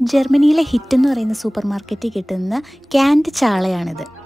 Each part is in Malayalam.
ജർമ്മനിയിലെ ഹിറ്റ് എന്ന് പറയുന്ന സൂപ്പർ മാർക്കറ്റിൽ കിട്ടുന്ന ക്യാൻഡ് ചാളയാണിത്.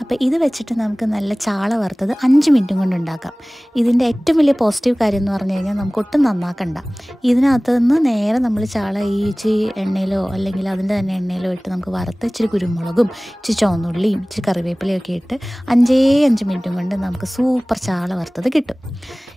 അപ്പോൾ ഇത് വെച്ചിട്ട് നമുക്ക് നല്ല ചാള വറുത്തത് അഞ്ച് മിനിറ്റും കൊണ്ട് ഉണ്ടാക്കാം. ഇതിന്റെ ഏറ്റവും വലിയ പോസിറ്റീവ് കാര്യം എന്ന് പറഞ്ഞു കഴിഞ്ഞാൽ നമുക്ക് ഒട്ടും നന്നാക്കണ്ട. ഇതിനകത്ത് നിന്ന് നേരെ നമ്മൾ ചാള ഈ ഇച്ചിരി എണ്ണയിലോ അല്ലെങ്കിൽ അതിന്റെ തന്നെ എണ്ണയിലോ ഇട്ട് നമുക്ക് വറുത്ത് ഇച്ചിരി കുരുമുളകും ഇച്ചിരി ചുവന്നുള്ളിയും ഇച്ചിരി കറിവേപ്പിലയും ഒക്കെ ഇട്ട് അഞ്ചേ അഞ്ച് മിനിറ്റും കൊണ്ട് നമുക്ക് സൂപ്പർ ചാള വറുത്തത് കിട്ടും.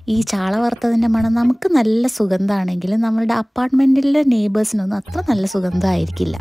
ഈ ചാള വറുത്തതിന്റെ മണം നമുക്ക് നല്ല സുഗന്ധമാണെങ്കിലും നമ്മളുടെ അപ്പാർട്ട്മെന്റിലെ നെയ്ബേഴ്സിനൊന്നും അത്ര നല്ല സുഗന്ധമായിരിക്കില്ല.